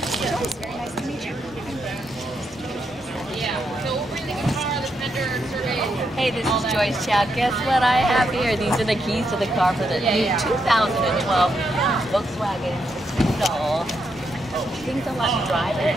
Joyce, very nice to meet you. Yeah. So we'll bring the guitar, the fender, survey. Hey, this is Joyce Chow. Guess what I have here? These are the keys to the car for the new 2012 Volkswagen Beetle. Oh, things to drive it.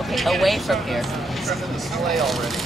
Okay, away from here. It's in the display already.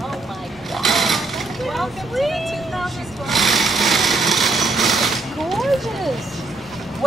Oh my god. Welcome Gorgeous.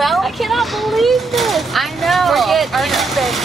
Well, I cannot believe this. I know. Forget, Our you know, new baby.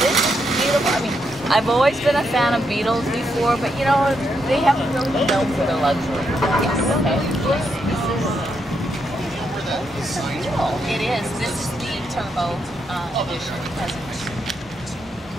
this is beautiful. I mean, I've always been a fan of Beetles before, but you know, they haven't really been known for their luxury. Okay. This is cool. It is. This is the turbo uh, edition because it's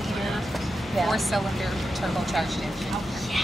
liter, Yeah. four-cylinder turbocharged engine,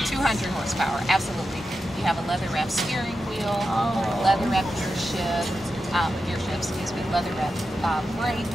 200 horsepower. Absolutely. You have a leather-wrapped steering wheel, Oh. leather-wrapped gear shift, um, gear shift, excuse me, leather-wrapped uh, brake,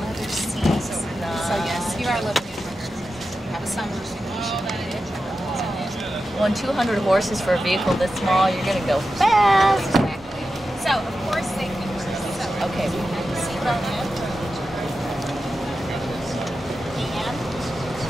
leather seats. So yes, you are living in You have a so can shoot When 200 horses for a vehicle this small, you're gonna go fast. Exactly. So, of course, they can so, Okay. seatbelt in. And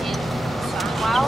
inside. Wow.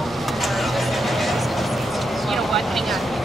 You know what? Hang on.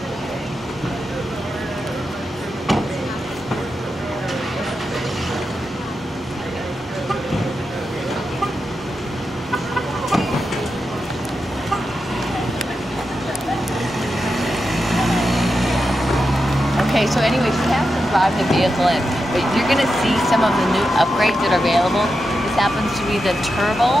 Okay, so anyways, you have to drive the vehicle in, but you're gonna see some of the new upgrades that are available. This happens to be the Turbo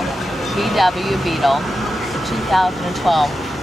VW Beetle 2012,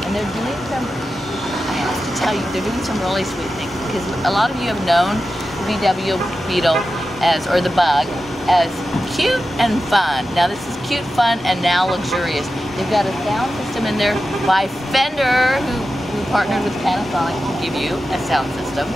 and they're doing some. I have to tell you, they're doing some really sweet things because a lot of you have known VW Beetle as, or the Bug, as cute and fun. Now this is cute, fun, and now luxurious. They've got a sound system in there by Fender, who, who partnered with Panasonic to give you a sound system.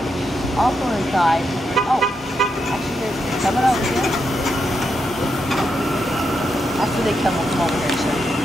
Also inside, oh, actually there's someone over here. After they come over here and.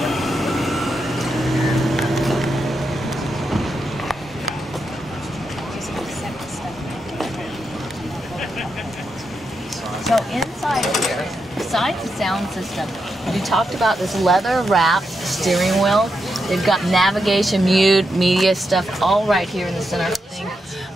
So inside here, besides the sound system, we talked about this leather wrapped steering wheel. They've got navigation, mute, media stuff all right here in the center.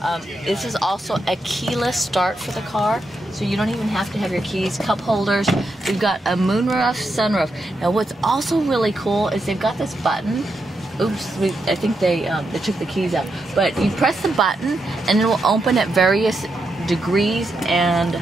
Um, this is also a keyless start for the car, so you don't even have to have your keys. Cup holders. We've got a moonroof, sunroof. Now what's also really cool is they've got this button oops, we, I think they um, they took the keys out. But you press the button and it will open at various degrees and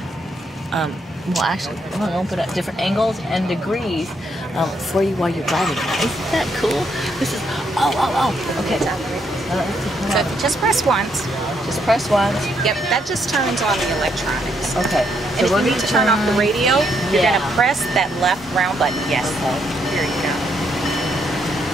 um, well, actually, I'm gonna open up different angles and degrees um, for you while you're driving. Isn't that cool? This is, oh, oh, oh, okay. Uh, So on. if you just press once, Just press once. yep, that just turns on the electronics. Okay. And if you need to turn off the radio, you're Yeah. gonna press that left round button. Yes. Okay. Here you go.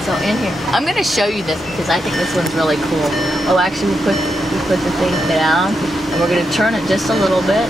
So in here, I'm gonna show you this because I think this one's really cool. Oh, actually, we put we put the thing down, and we're gonna turn it just a little bit,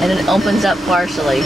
and it opens up partially.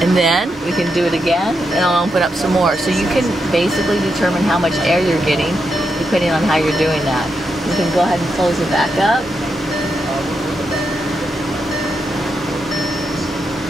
And then we can do it again, and I'll open up some more. So you can basically determine how much air you're getting, depending on how you're doing that. You can go ahead and close it back up.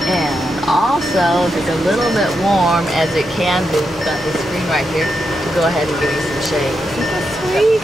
And also, if it's a little bit warm, as it can be, we've got the screen right here to go ahead and give you some shade. Isn't that sweet?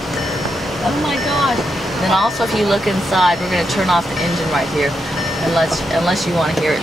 Oh my gosh. Then also, if you look inside, we're going to turn off the engine right here, unless unless you want to hear it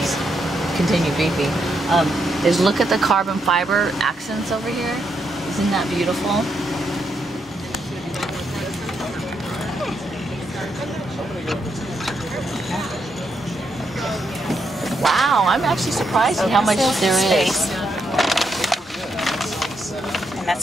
continue beeping. Um, is look at the carbon fiber accents over here. Isn't that beautiful? Wow, I'm actually surprised at how much there is.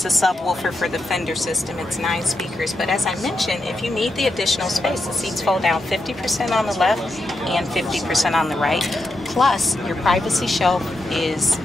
That's the subwoofer for the Fender system. It's nine speakers. But as I mentioned, if you need the additional space, the seats fold down 50% on the left and 50% on the right. Plus, your privacy shelf is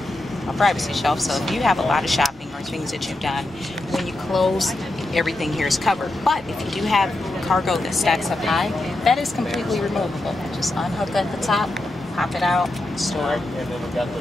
a privacy shelf. So if you have a lot of shopping or things that you've done, when you close, everything here is covered. But if you do have cargo that stacks up high, that is completely removable. Just unhook at the top, pop it out, store it.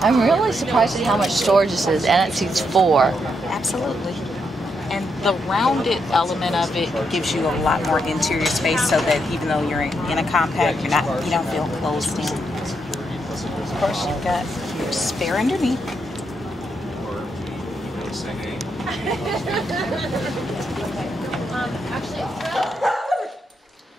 I'm really surprised at how much storage this is, and it seats four. Absolutely. And the rounded element of it gives you a lot more interior space so that even though you're in, in a compact, you're not you don't feel closed in. Of course you've got your spare underneath. Actually,